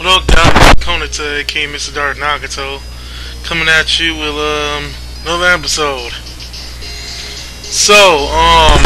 What up, guys? Konata, aka Mr. Dark Nagato, coming at you with um another episode. So, um,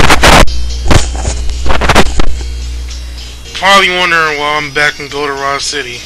probably wondering why I'm back in Golden City.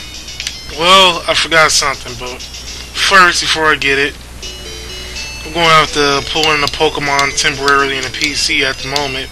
Well, I forgot something, but first, before I get it, I'm going to have to pull in the Pokemon temporarily in the PC at the moment.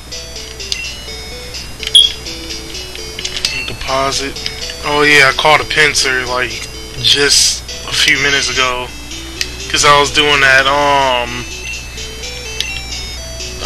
Deposit. Oh yeah, I called a Pinsir like just a few minutes ago. Cause I was doing that, um,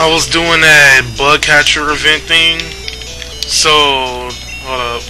I was doing that bug catcher event thing. So, hold up.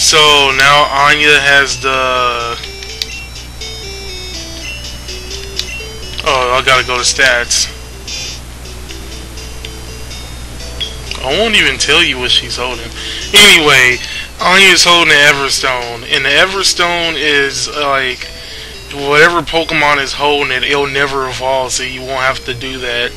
So now Anya has the. Oh, I gotta go to stats. I won't even tell you what she's holding. Anyway, Anya's holding the Everstone, and the Everstone is like whatever Pokemon is holding it, it'll never evolve, so you won't have to do that.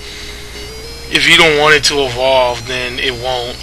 If you don't want it to evolve, then it won't.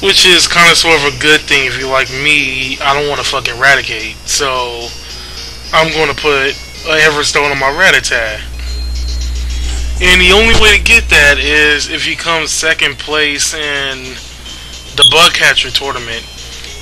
Which is kind of sort of a good thing if you're like me, I don't want to fucking eradicate. So, I'm going to put an Everstone on my Rattata. And the only way to get that is if you come second place in the Bug Catcher tournament.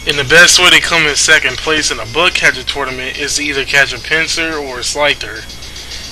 And the best way to come in second place in a Bug Catcher tournament is to either catch a Pinsir or a Scyther.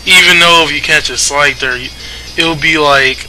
Even though if you catch a Scyther, it'll be like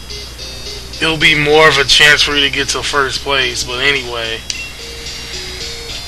it'll be more of a chance for you to get to first place. But anyway,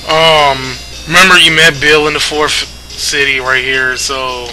um, remember you met Bill in the fourth city right here, so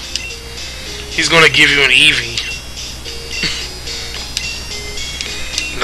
he's gonna give you an Eevee.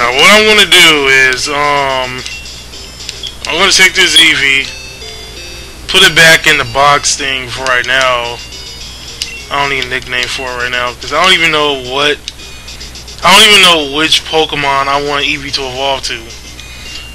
Now what I'm gonna do is um, I'm gonna take this Eevee, put it back in the box thing for right now. I don't need a nickname for it right now because I don't even know what I don't even know which Pokemon I want Eevee to evolve to.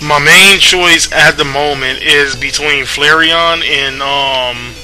My main choice at the moment is between Flareon and um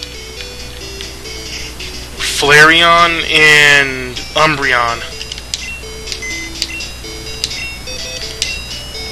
Flareon and Umbreon.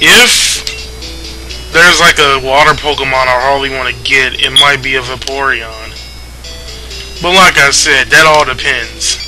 If there's like a water Pokemon I hardly want to get, it might be a Vaporeon. But like I said, that all depends.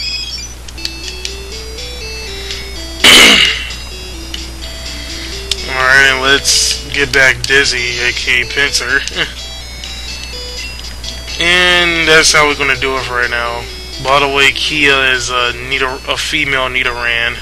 Alright, let's get back Dizzy, aka Pinsir. and that's how we're gonna do it for right now. By the way, Kia is a, Nita, a female Nidoran.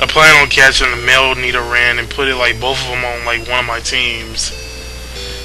I plan on catching a male Nidoran and put it like both of them on like one of my teams.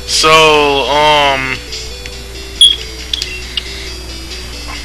So, um,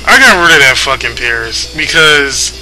I got rid of that fucking Paras because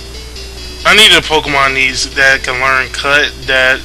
I need a Pokemon needs that can learn Cut that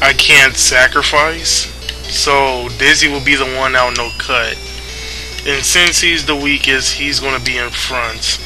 I can't sacrifice. So Dizzy will be the one will know cut. And since he's the weakest, he's to be in front.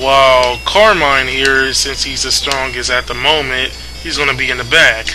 While Carmine here, since he's the strongest at the moment, he's going to be in the back.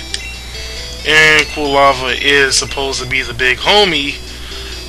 And Quilava is supposed to be the big homie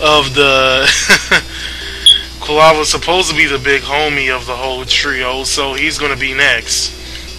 of the... Quilava's supposed to be the big homie of the whole trio, so he's going to be next.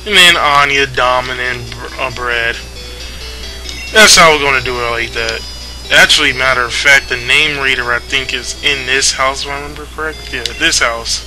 And then Anya, Dominant, uh, Brad. That's how we're gonna do it like that. Actually, matter of fact, the name reader I think is in this house, if I remember correct. Yeah, this house.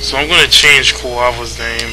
So I'm gonna change Quilava's name.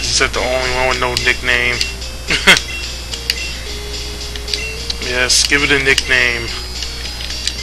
Is that the only one with no nickname? yes, give it a nickname.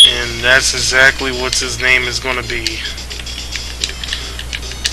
And that's exactly what his name is gonna be.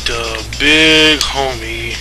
The Big Homie.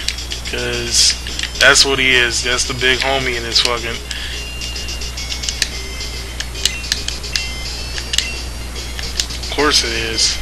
Because that's what he is. That's the big homie in this fucking... course it is.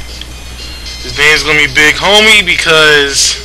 His name's gonna be Big Homie because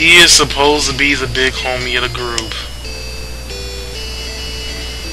he is supposed to be the big homie of the group.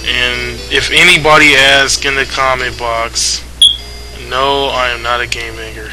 And if anybody asks in the comment box, no, I am not a game maker.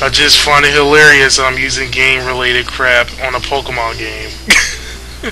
I just find it hilarious that I'm using game-related crap on a Pokemon game.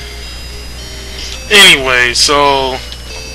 anyway, so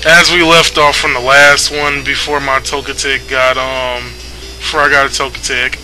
as we left off from the last one before my Togetic got um before I got a Togetic.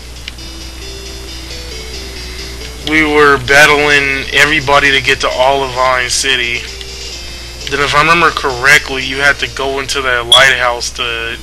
we were battling everybody to get to Olivine City. Then, if I remember correctly, you had to go into that lighthouse to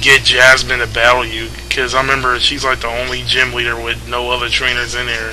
get Jasmine to battle you. Because I remember she's like the only gym leader with no other trainers in there.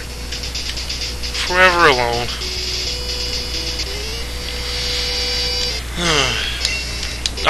Forever alone.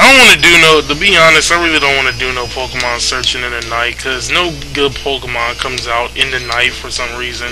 I don't want to do no, to be honest, I really don't want to do no Pokemon searching in the night because no good Pokemon comes out in the night for some reason.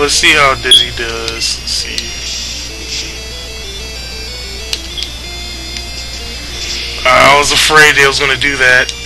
Let's see how Dizzy does. Let's see. I was afraid they was gonna do that.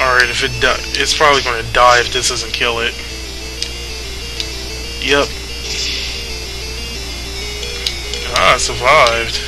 Alright, if it it's probably gonna die if this doesn't kill it. Yep. Ah, I survived.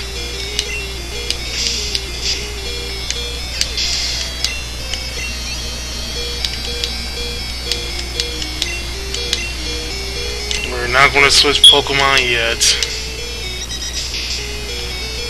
We're not gonna switch Pokemon yet.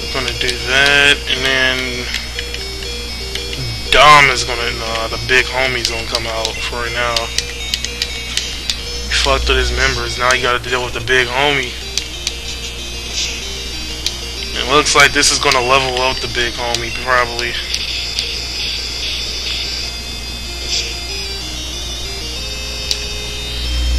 We're gonna do that, and then Dom is gonna, uh, the big homie's gonna come out for right now. He fucked with his members, now he gotta deal with the big homie. It looks like this is gonna level out the big homie, probably.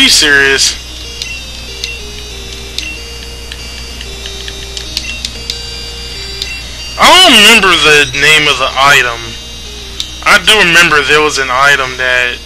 Are you serious? I don't remember the name of the item. I do remember there was an item that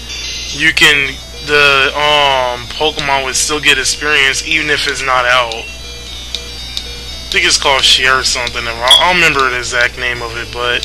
you can the um Pokemon would still get experience even if it's not out. I think it's called Share or something. I don't remember the exact name of it, but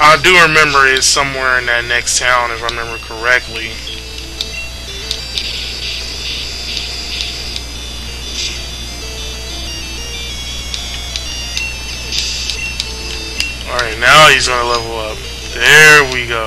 I do remember it's somewhere in that next town if I remember correctly. Now he's gonna level up. There we go.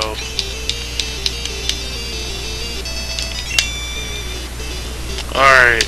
Alright.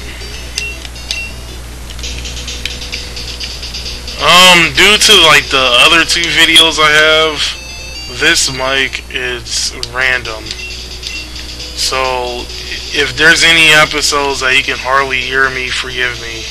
Um, due to like the other two videos I have, this mic is random. So, if there's any episodes that you can hardly hear me, forgive me.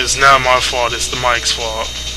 It's not my fault, it's the mic's fault.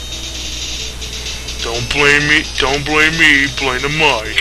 Don't blame me. Don't blame me. Blame the mic.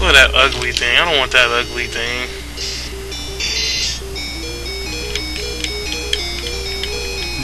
Look at that ugly thing. I don't want that ugly thing.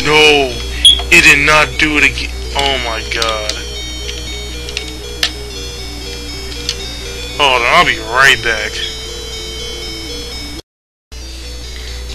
No, it did not do it again. Oh my god. Hold on, I'll be right back.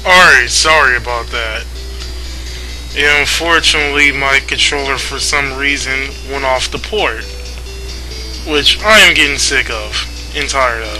Alright, sorry about that. Yeah, unfortunately, my controller for some reason went off the port. Which I am getting sick of. And tired of.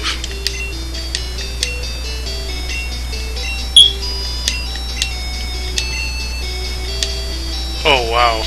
Oh, wow.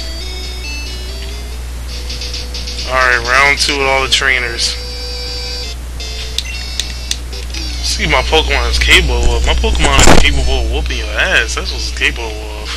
Alright, round two with all the trainers see my Pokemon is capable of. My Pokemon is capable of whooping your ass. That's what it's capable of.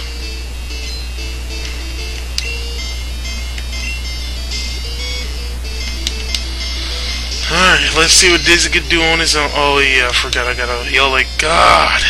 Alright, let's see what Dizzy could do on his own. Oh yeah, I forgot I gotta yell like God.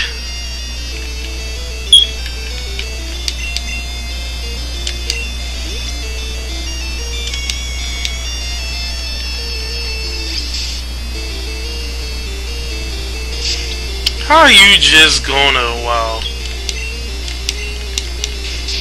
How are you just gonna, wow. Uh,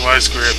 Wise grip.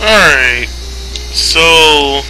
Alright, so...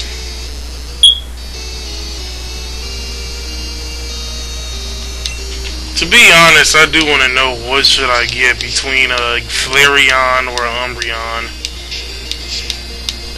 To be honest, I do want to know what should I get between a Flareon or Umbreon.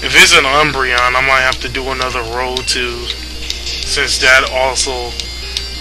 If it's an Umbreon, I might have to do another road too, since that also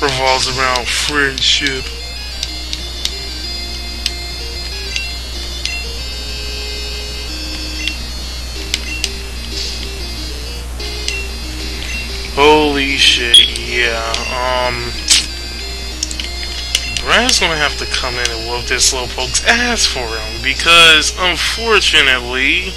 revolves around friendship. Holy shit, yeah, um... Brad's gonna have to come in and whoop this Slowpoke's ass for him, because, unfortunately,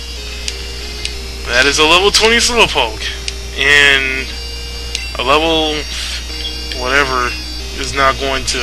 that is a level 20 Slowpoke. And a level whatever is not going to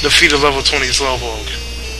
defeat a level 20 Slowpoke.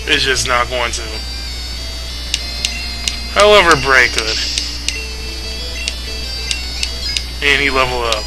It's just not going to. However, Bray could. And he leveled up.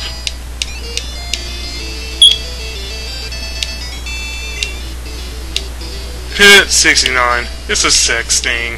Hit 69. It's a sex thing.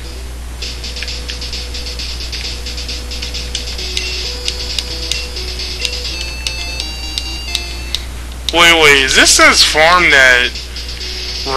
Wait, wait, is this this farm that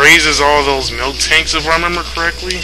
raises all those Miltanks, if I remember correctly?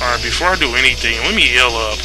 Alright, before I do anything, let me heal up.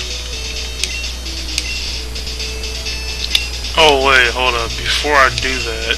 Oh, wait, hold up. Before I do that...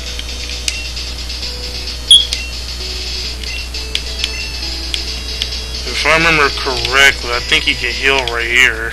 If I remember correctly, I think you can heal right here.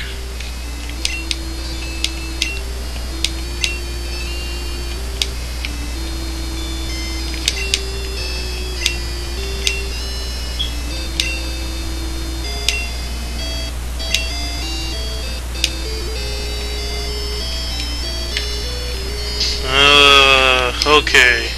Okay.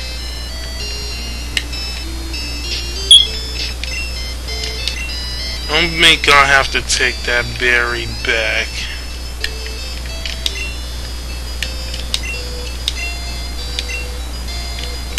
I'm gonna have to take that berry back.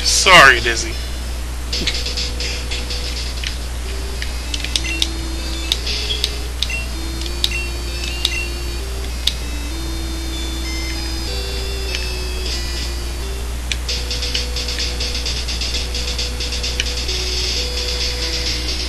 Sorry, Dizzy.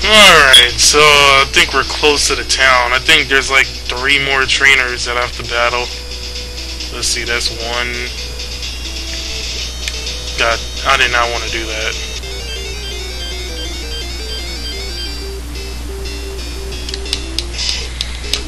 Alright, so I think we're close to the town. I think there's like three more trainers that I have to battle. Let's see, that's one. God, I did not want to do that.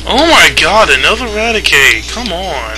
Oh my god, another Raticate! Come on!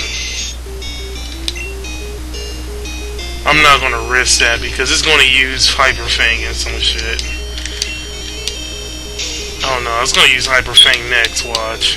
I'm not gonna risk that because it's gonna use Hyper Fang and some shit. No, I was gonna use Hyper Fang next, watch.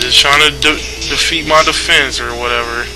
Just trying to de defeat my defense or whatever.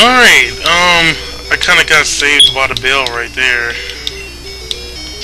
Alright, um, I kinda got saved by the bell right there.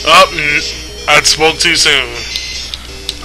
Up, oh, I spoke too soon.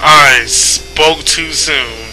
I spoke too soon.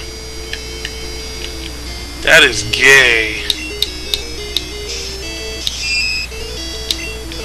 That is gay.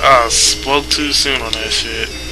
I spoke too soon on that shit.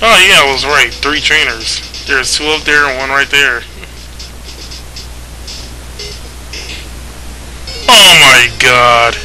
Oh yeah, I was right. Three trainers. There's two up there and one right there. Oh my god.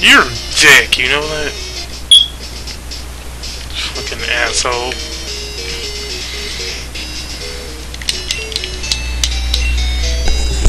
You're dick, you know that? Fucking asshole.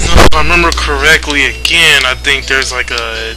No, if I remember correctly, again, I think there's like a...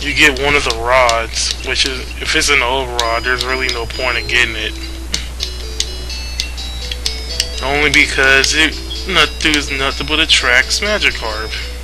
You get one of the rods, which is, if it's an old rod, there's really no point in getting it. Only because it not does nothing but attracts Magikarp.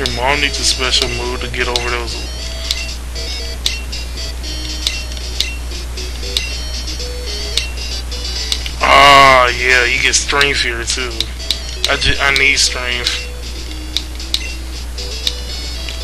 Your mom needs a special move to get over those. Ah, yeah, you get strength here too. I, just, I need strength.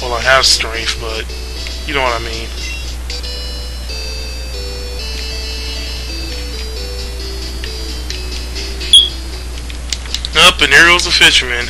Well, I have strength, but you know what I mean. Up, and there goes the fisherman.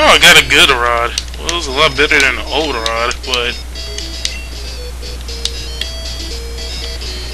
Oh, I got a good rod. Well, it was a lot better than the old rod, but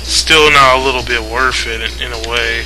still not a little bit worth it in, in a way.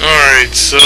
Alright, so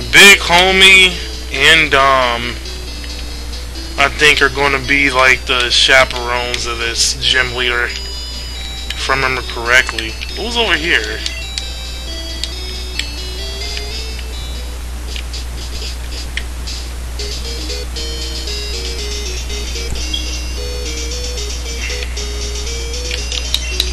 the big homie and Dom I think are going to be like the chaperones of this gym leader, if I remember correctly. Who's over here?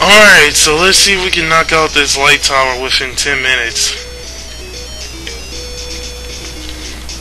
Alright, so let's see if we can knock out this light tower within 10 minutes.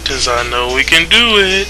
Cause I know we can do it.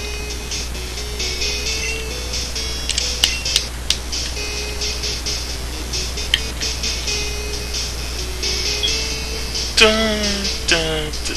Dun, dun, dun,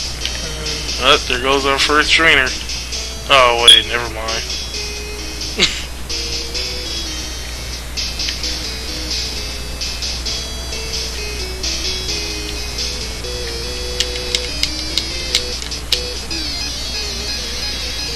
oh, there goes our first trainer. Oh, wait, never mind.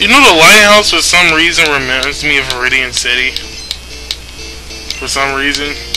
You know the lighthouse for some reason reminds me of Viridian City. For some reason.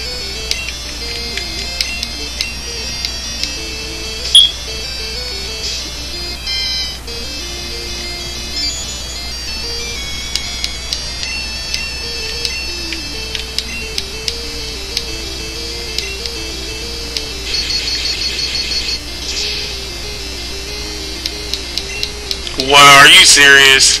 Are you serious?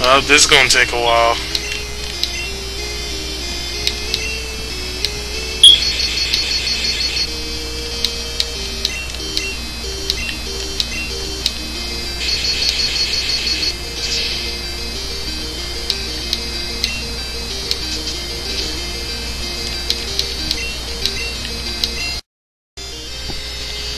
Uh, this is gonna take a while.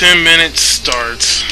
10 minutes starts.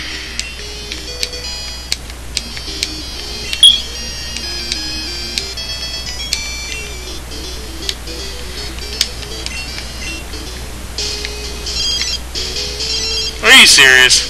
Are you serious?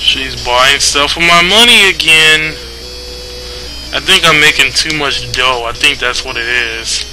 She's buying stuff with my money again. I think I'm making too much dough. I think that's what it is.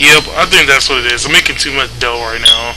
Yep, I think that's what it is. I'm making too much dough right now.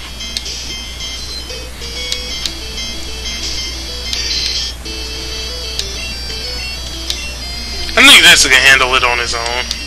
I think this can handle it on his own.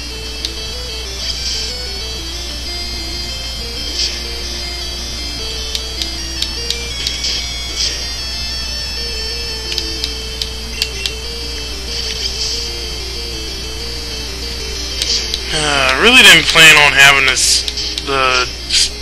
Really didn't plan on having this the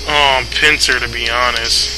um, Pinsir to be honest.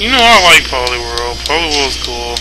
You know I like Poliwhirl. Poliwhirl's cool.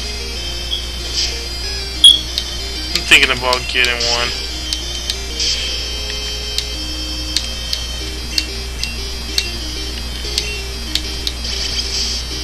I'm thinking about getting one.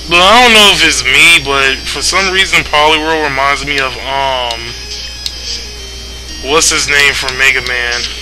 But I don't know if it's me, but for some reason Poliwhirl reminds me of, um, what's his name from Mega Man?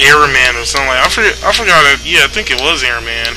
Airman or something like I forget I forgot it yeah I think it was Airman.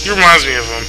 He reminds me of him.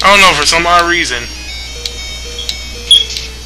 I don't know for some odd reason.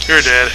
You're dead.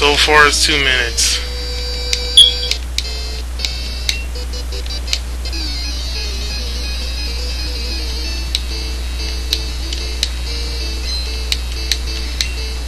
So far it's two minutes.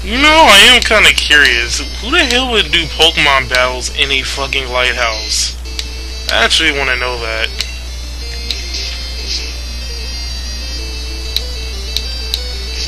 You know, I am kind of curious. Who the hell would do Pokemon battles in a fucking lighthouse? I actually want to know that.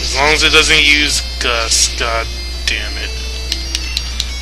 As long as it doesn't use Gust, god.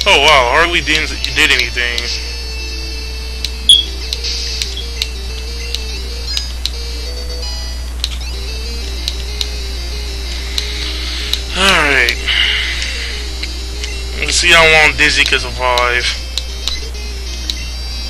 Oh wow, hardly did, did anything. Alright. Let's see how long Dizzy can survive.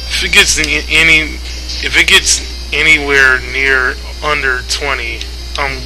If it gets any, if it gets anywhere near under 20, I'm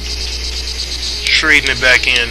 trading it back in.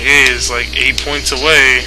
It's like eight points away.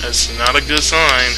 That's not a good sign.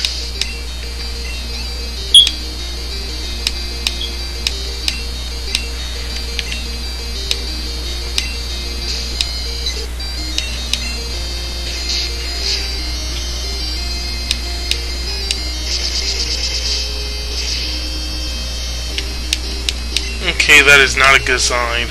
Okay, that is not a good sign.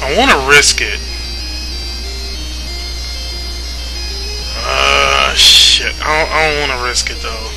I want to risk it. Uh, shit. I don't, I don't want to risk it, though.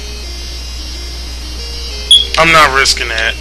I'm not risking that.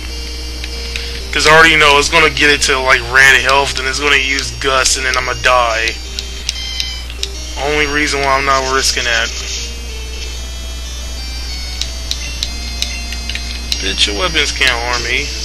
Because I already know it's going to get it to, like, red health, and it's going to use Gust, and then I'm going to die. Only reason why I'm not risking that. Bitch, your weapons can't harm me.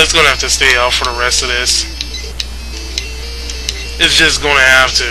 It's gonna have to stay out for the rest of this. It's just gonna have to.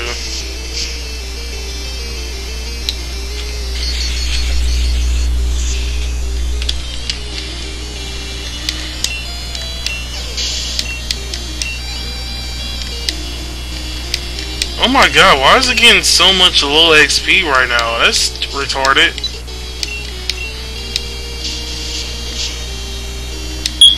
Oh my god, why is it getting so much low XP right now? That's retarded.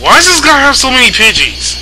Why does this guy have so many Pidgeys?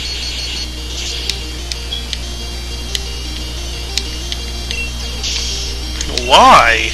Why?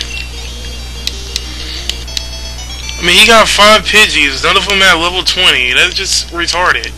I mean, he got five Pidgeys, none of them at level 20. That's just retarded.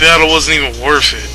Battle wasn't even worth it.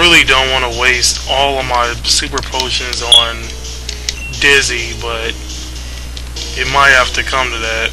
Really don't want to waste all of my super potions on Dizzy, but it might have to come to that.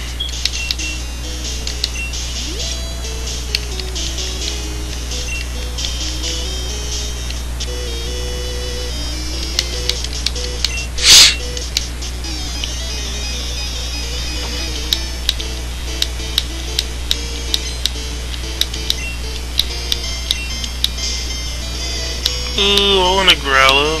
Ooh, I want a Growlithe.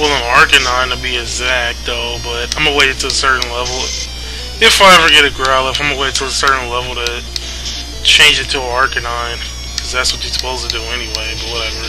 Well, an Arcanine to be exact, though, but I'm gonna wait until a certain level. If I ever get a Growlithe, I'm gonna wait to a certain level to change it to an Arcanine. because that's what you're supposed to do anyway, but whatever.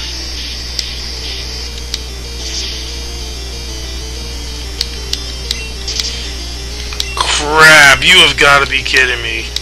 Crap, you have got to be kidding me.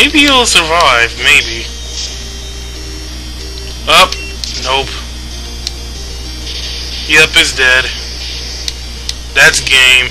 Maybe he'll survive, maybe. Up. Nope. Yep, is dead. That's game.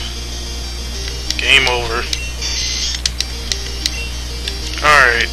Game over. Alright.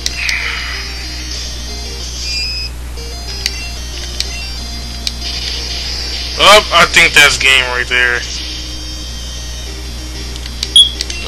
Up, I think that's game right there.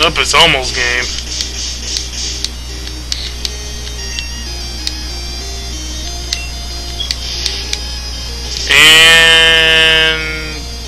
Up, it's almost game.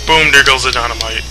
Boom, there goes the dynamite.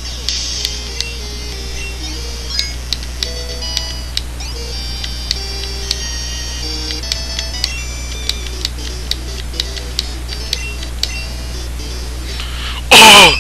Oh!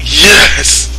Yes!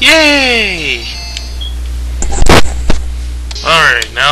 Yay!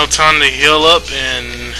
Time to heal up and...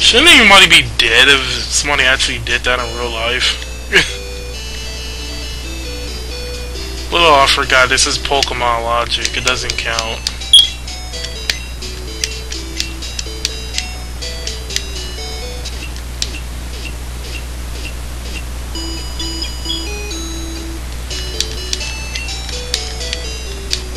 Shouldn't anybody be dead if somebody actually did that in real life? well, I forgot, this is Pokemon logic, it doesn't count.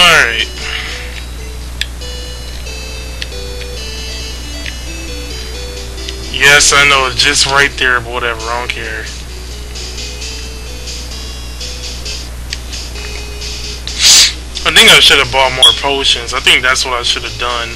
Alright. Yes, I know, just right there, but whatever, I don't care. I think I should have bought more potions. I think that's what I should have done.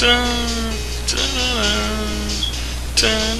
Dun, dun, dun,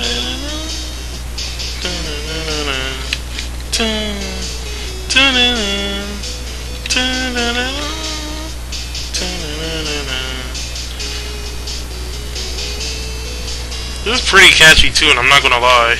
this is pretty catchy too, and I'm not gonna lie.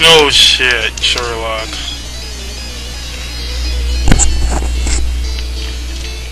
No shit, Sherlock.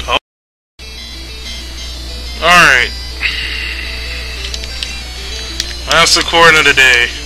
Oh. Alright. Last recording of the day.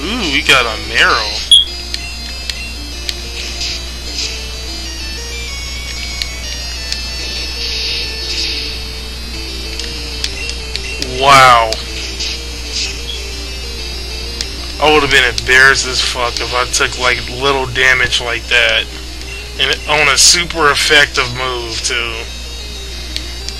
Ooh, we got a Marill. Wow. I would have been embarrassed as fuck if I took like little damage like that. And on a super effective move too.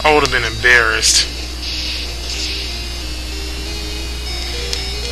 I would have been embarrassed.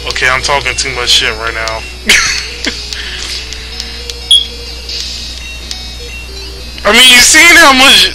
Okay, I'm talking too much shit right now. I mean, you seen how much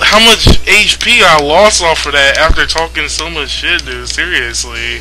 how much HP I lost off of that after talking so much shit, dude. Seriously.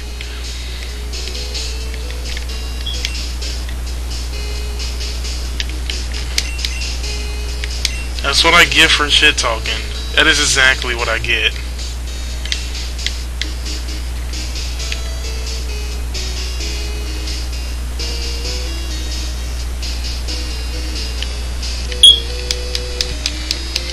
That's what I get for shit talking. That is exactly what I get.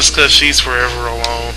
That's because she's forever alone.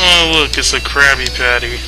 Oh, look, it's a Krabby Patty.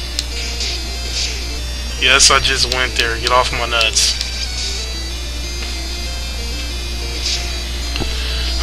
Yes, I just went there. Get off my nuts.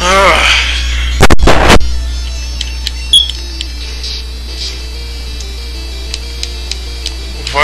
Ah.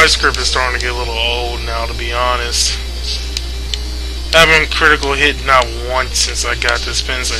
My script is starting to get a little old now, to be honest. I haven't critical hit not once since I got this Pinsir.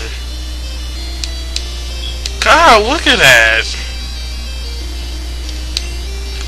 God, look at that!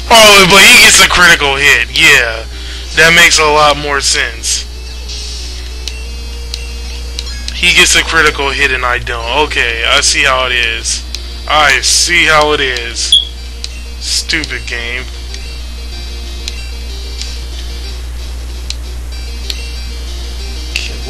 Oh, but he gets a critical hit. Yeah, that makes a lot more sense. He gets a critical hit and I don't. Okay, I see how it is. I see how it is. Stupid game.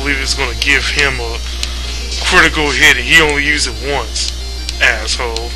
Believe it's gonna give him a critical hit and he only used it once. Asshole.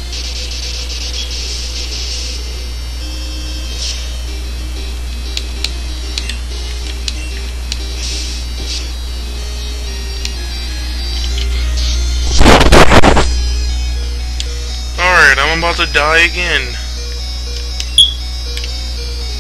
Alright, I'm about to die again.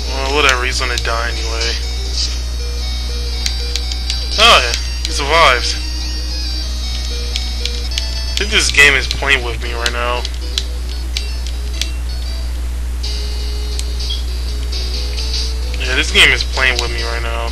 Well, whatever, he's gonna die anyway. He survived. I think this game is playing with me right now. Yeah, this game is playing with me right now.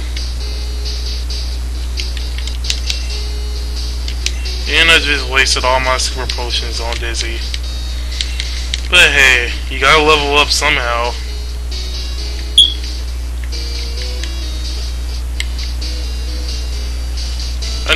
And I just wasted all my super potions on Dizzy. But hey, you gotta level up somehow.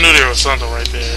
Knew there was something right there.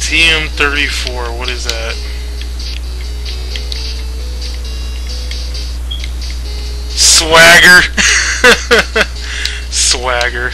TM34, what is that? Swagger! Swagger.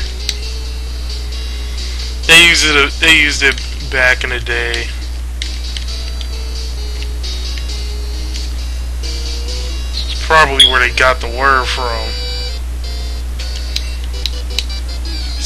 They used it. They used it back in the day. It's probably where they got the word from.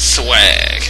Swag.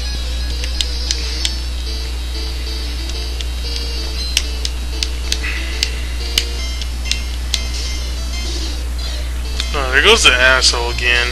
Oh, there goes the asshole again.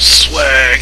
Swag.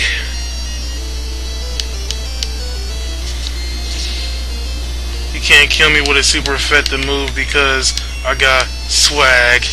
You can't kill me with a super effective move because I got swag.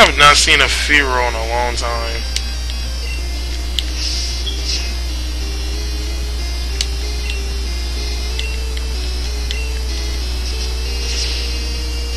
I have not seen a Firo in a long time.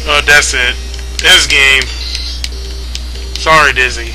Oh, that's it. This game. Sorry, Dizzy.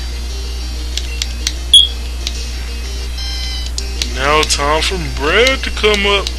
Now time for Brad to come up.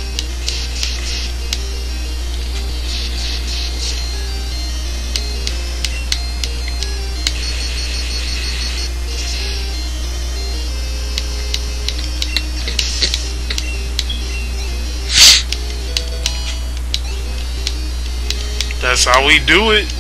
That's how we do it.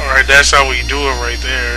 Alright, that's how we do it right there.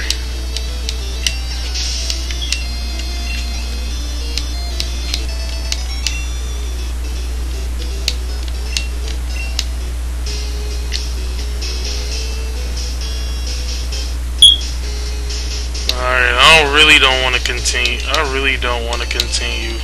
Continue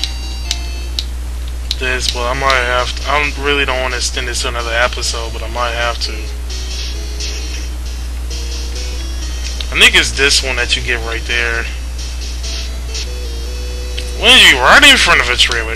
this, but I might have to. I really don't want to extend this to another episode, but I might have to. I think it's this one that you get right there. When are you right in front of a trailer?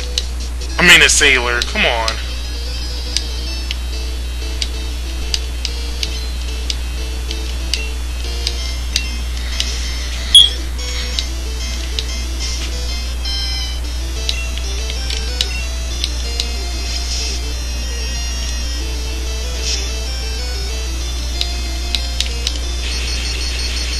I mean a sailor. Come on.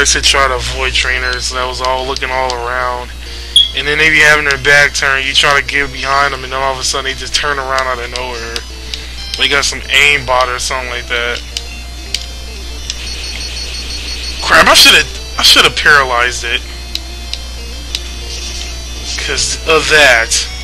Used to try to avoid trainers that was all looking all around. And then they be having their back turned, you try to get behind them, and then all of a sudden they just turn around out of nowhere. They got some aimbot or something like that. Crap, I should have I should have paralyzed it. Cause of that.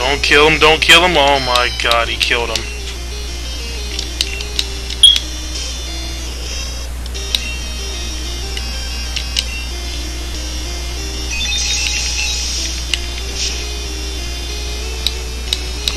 Don't kill him, don't kill him. Oh my god, he killed him.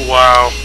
Wow.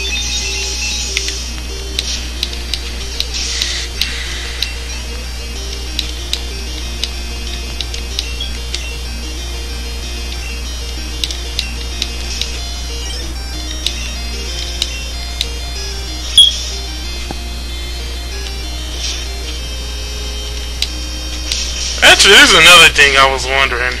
There's another thing I was wondering.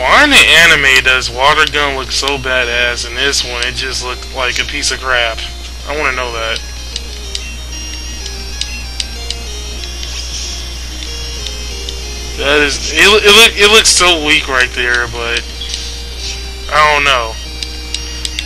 Why in the anime does water gun look so badass and this one it just looked like a piece of crap? I want to know that. That is, it, it, look, it looks so weak right there, but I don't know.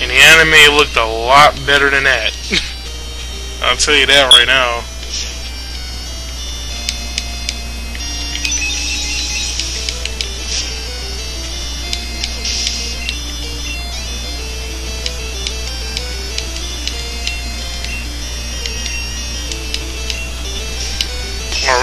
In the anime it looked a lot better than that. I'll tell you that right now.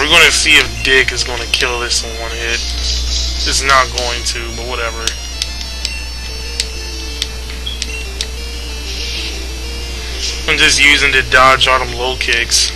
We're gonna see if Dick is gonna kill this in one hit. It's not going to, but whatever. I'm just using to dodge on them low kicks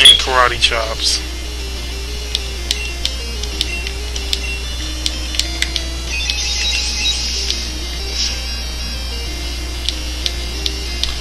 and karate chops.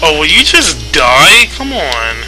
Oh, will you just die? Come on.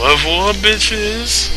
Level up, bitches.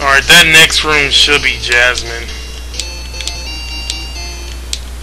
Alright, that next room should be Jasmine.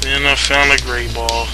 Then I found a Great Ball.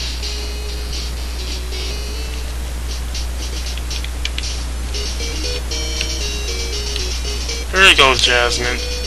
Here goes Jasmine.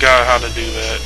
Forgot how to do that.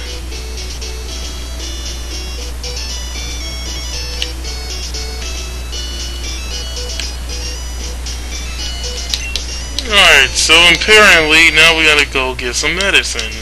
Alright, so apparently now we gotta go get some medicine.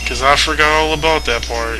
Because I forgot all about that part.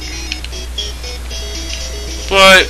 But,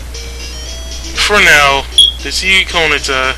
for now, this is Konata,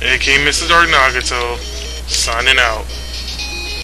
aka Mr. Dark Nagato, signing out.